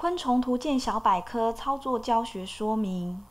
昆虫图鉴小百科操作教学说明。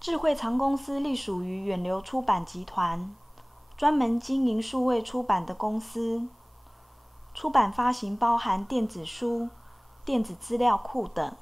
智慧藏公司隶属于远流出版集团，专门经营数位出版的公司。出版发行包含电子书、电子资料库等。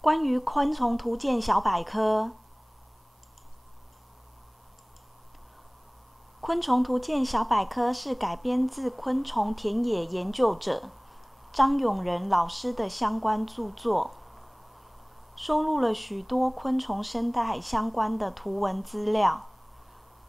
关于昆虫图鉴小百科。昆虫图鉴小百科是改编自昆虫田野研究者张永仁老师的相关著作，收录了许多昆虫生态相关的图文资料，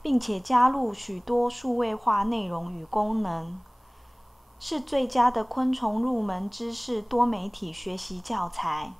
并且加入许多数位化内容与功能，是最佳的昆虫入门知识多媒体学习教材。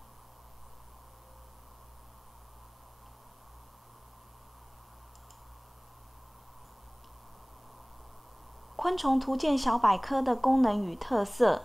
昆虫图鉴小百科的功能与特色：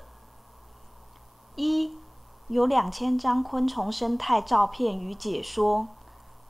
一、有两千张昆虫生态照片与解说，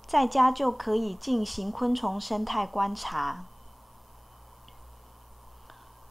在家就可以进行昆虫生态观察；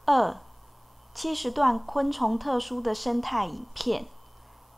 二、七十段昆虫特殊的生态影片，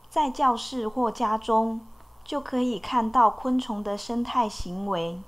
在教室或家中就可以看到昆虫的生态行为，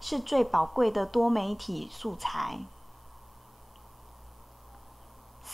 是最宝贵的多媒体素材。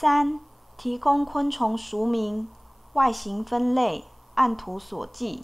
三、提供昆虫俗名、外形分类、按图索骥，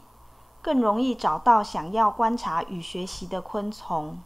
更容易找到想要观察与学习的昆虫。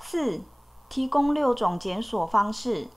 四、提供六种检索方式，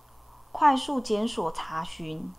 快速检索查询。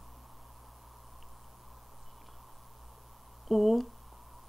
五、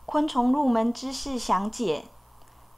昆虫入门知识详解，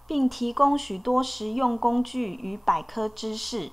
并提供许多实用工具与百科知识。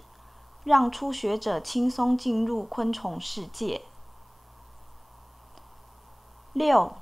让初学者轻松进入昆虫世界。六，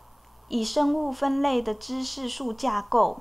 以生物分类的知识树架构，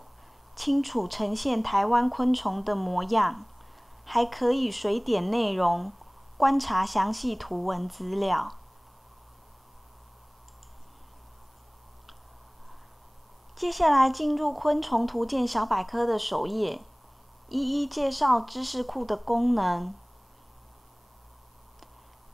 清楚呈现台湾昆虫的模样，还可以水点内容，观察详细图文资料。接下来进入昆虫图鉴小百科的首页，一一介绍知识库的功能。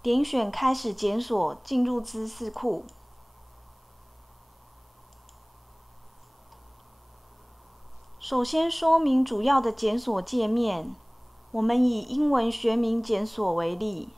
点选开始检索，进入知识库。首先说明主要的检索界面。我们以英文学名检索为例，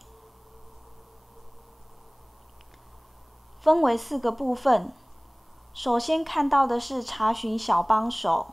分为四个部分。首先看到的是查询小帮手。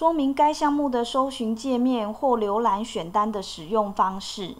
说明该项目的搜寻界面或浏览选单的使用方式。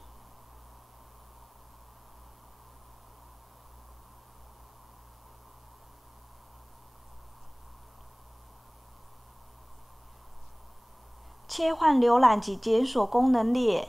切换浏览及检索功能列。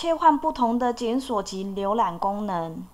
切换不同的检索及浏览功能。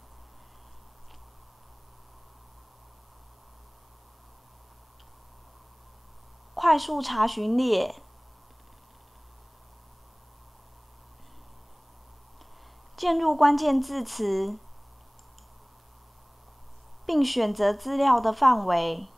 快速查询列。键入关键字词，并选择资料的范围，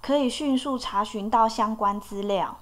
可以迅速查询到相关资料。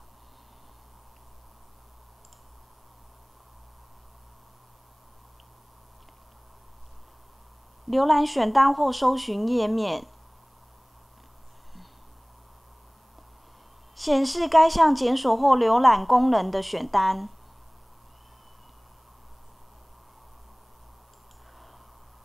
浏览选单或搜寻页面，显示该项检索或浏览功能的选单。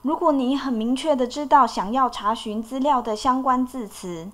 如果你很明确的知道想要查询资料的相关字词，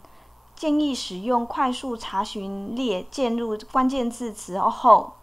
建议使用快速查询列，键入关键字词后，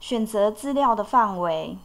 选择资料的范围。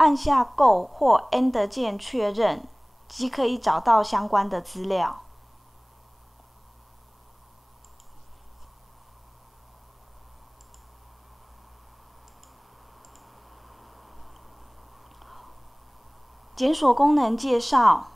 按下 Go 或 End 键确认，即可以找到相关的资料。检索功能介绍：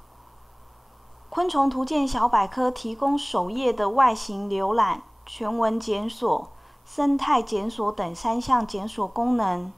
昆虫图鉴小百科提供首页的外形浏览全文检索、生态检索等三项检索功能，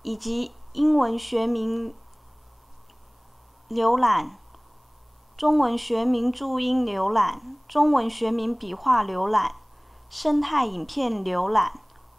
以及英文学名浏览、中文学名注音浏览、中文学名笔画浏览、生态影片浏览、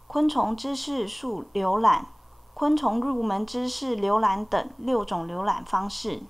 昆虫知识树浏览、昆虫入门知识浏览等六种浏览方式。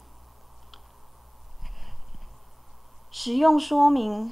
使用说明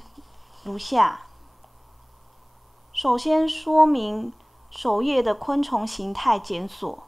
如下：首先说明首页的昆虫形态检索。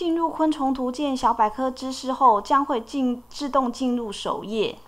进入昆虫图鉴小百科知识后，将会进自动进入首页。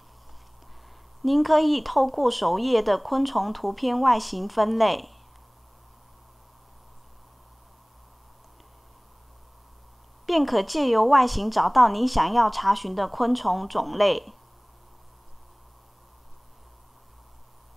您可以透过首页的昆虫图片外形分类。便可借由外形找到你想要查询的昆虫种类。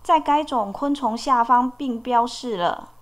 在该种昆虫下方并标示了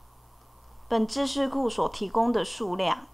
本知识库所提供的数量。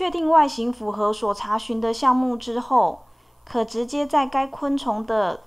确定外形符合所查询的项目之后，可直接在该昆虫的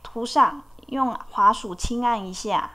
图上用滑鼠轻按一下。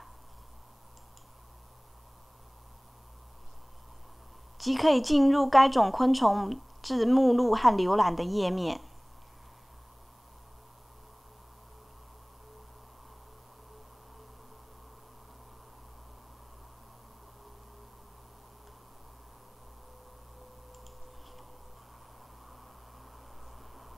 即可以进入该种昆虫至目录和浏览的页面。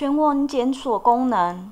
全文检索功能，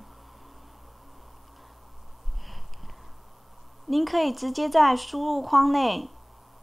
您可以直接在输入框内。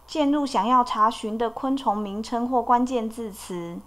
键入想要查询的昆虫名称或关键字词，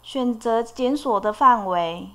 选择检索的范围，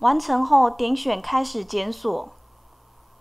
完成后点选开始检索，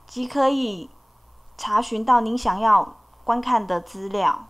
即可以查询到您想要观看的资料。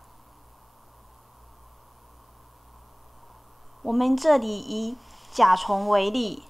我们这里以甲虫为例。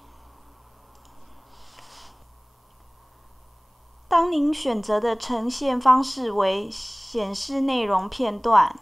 当您选择的呈现方式为显示内容片段，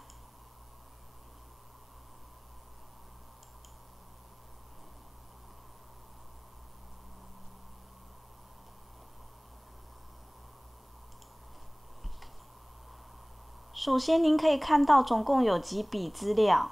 首先您可以看到总共有几笔资料，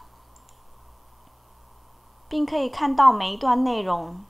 并可以看到每一段内容。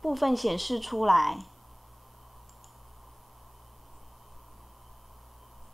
部分显示出来，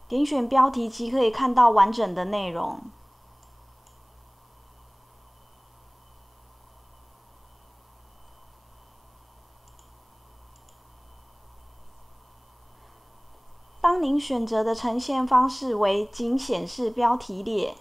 点选标题即可以看到完整的内容。您选择的呈现方式为仅显示标题列。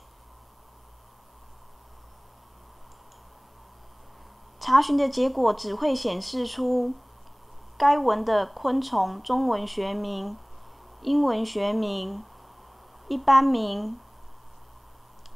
查询的结果只会显示出该文的昆虫中文学名、英文学名、一般名、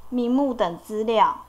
名目等资料。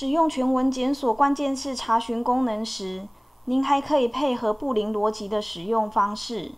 使用全文检索关键字查询功能时。您还可以配合布林逻辑的使用方式。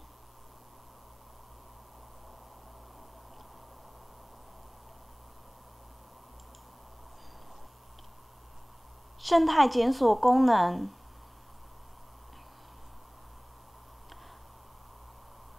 生态检索功能，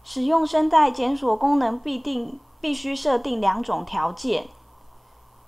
使用生态检索功能必定必须设定两种条件。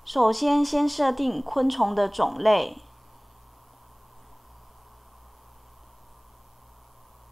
首先，先设定昆虫的种类。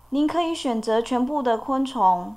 您可以选择全部的昆虫，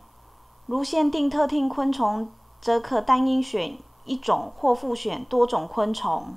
如限定特定昆虫，则可单一选一种或复选多种昆虫。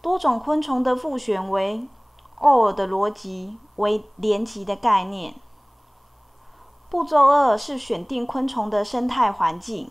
多种昆虫的复选为 OR 的逻辑，为连级的概念。步骤二是选定昆虫的生态环境。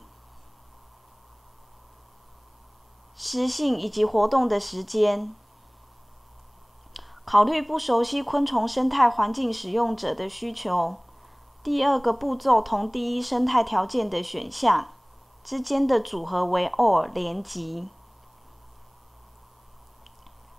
食性以及活动的时间。考虑不熟悉昆虫生态环境使用者的需求。第二个步骤同第一生态条件的选项之间的组合为 OR 连级。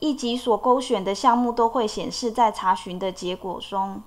一级所勾选的项目都会显示在查询的结果中。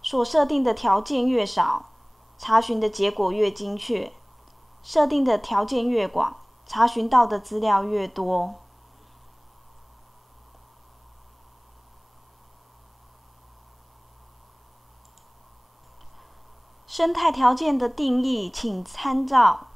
所设定的条件越少，查询的结果越精确；设定的条件越广，查询到的资料越多。生态条件的定义，请参照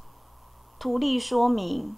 图例说明。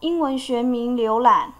英文学名浏览。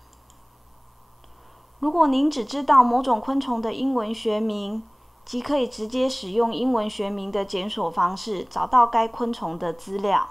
如果您只知道某种昆虫的英文学名，即可以直接使用英文学名的检索方式找到该昆虫的资料。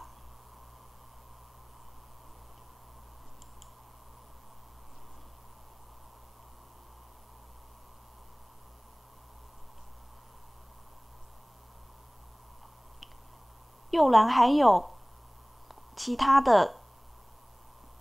右栏还有其他的。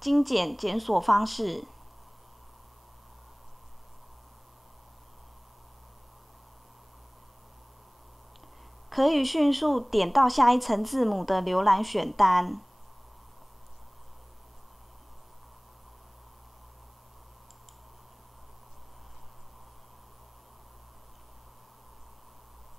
精简检索方式，可以迅速点到下一层字母的浏览选单。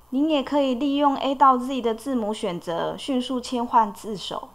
您也可以利用 A 到 Z 的字母选择，迅速切换字首。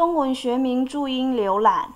中文学名注音浏览。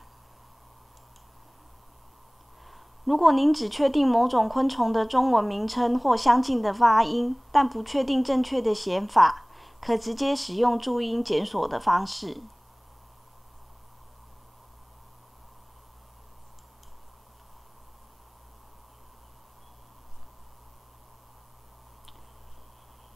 如果您只确定某种昆虫的中文名称或相近的发音，但不确定正确的写法，可直接使用注音检索的方式。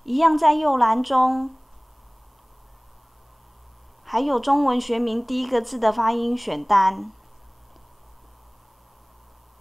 一样在右栏中。还有中文学名第一个字的发音选单，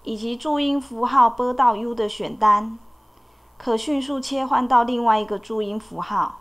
以及注音符号波到 “u” 的选单，可迅速切换到另外一个注音符号。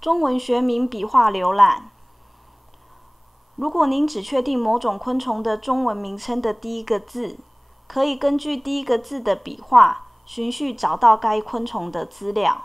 中文学名笔画浏览。如果您只确定某种昆虫的中文名称的第一个字，可以根据第一个字的笔画。循序找到该昆虫的资料。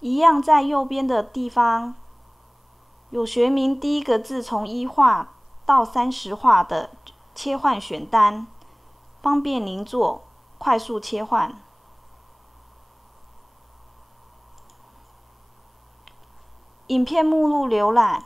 一样在右边的地方，有学名第一个字从一画到三十画的切换选单，方便您做快速切换。影片目录浏览。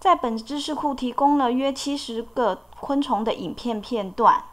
在本知识库提供了约七十个昆虫的影片片段。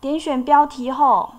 点选标题后，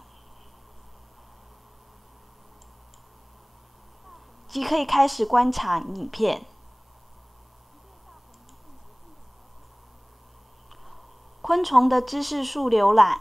即可以开始观察影片。昆虫的知识树浏览。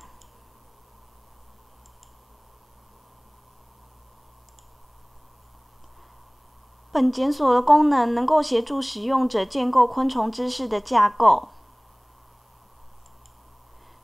本检索的功能能够协助使用者建构昆虫知识的架构。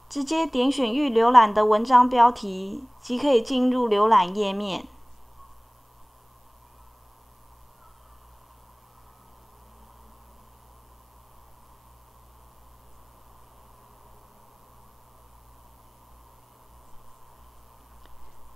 直接点选欲浏览的文章标题，即可以进入浏览页面。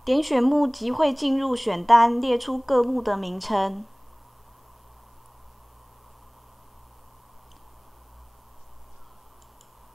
点选目即会进入选单，列出各目的名称。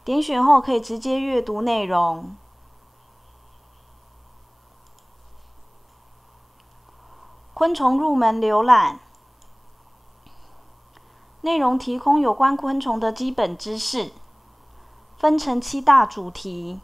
点选后可以直接阅读内容。昆虫入门浏览，内容提供有关昆虫的基本知识，分成七大主题，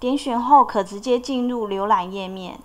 点选后可直接进入浏览页面。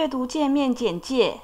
阅读界面简介。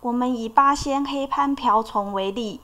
我们以八仙黑攀瓢虫为例。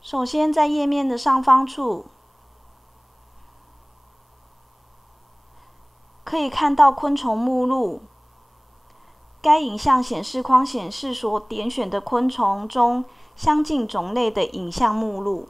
首先，在页面的上方处，可以看到昆虫目录。该影像显示框显示所点选的昆虫中相近种类的影像目录。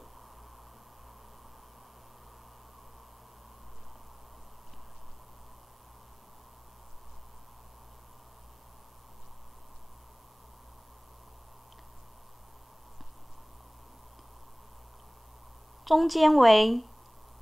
中间为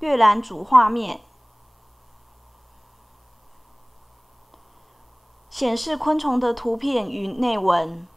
阅览主画面，显示昆虫的图片与内文。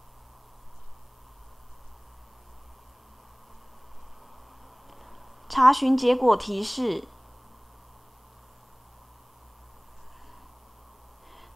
查询结果提示：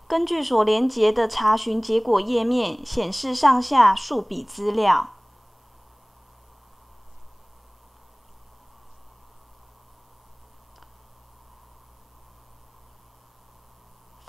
根据所连接的查询结果页面，显示上下数笔资料。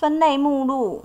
分类目录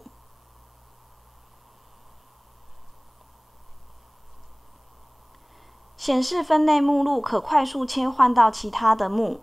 显示分类目录，可快速切换到其他的目。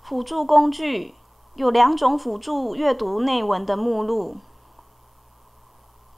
辅助工具有两种辅助阅读内文的目录。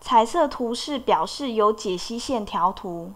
彩色图示表示有解析线条图。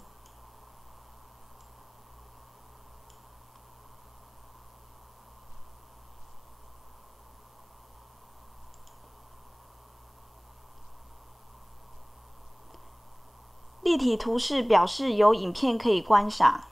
立体图示表示有影片可以观赏。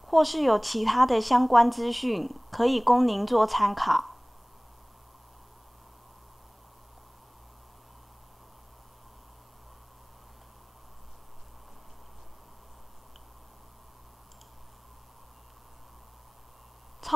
或是有其他的相关资讯，可以供您做参考。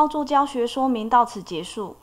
操作教学说明到此结束。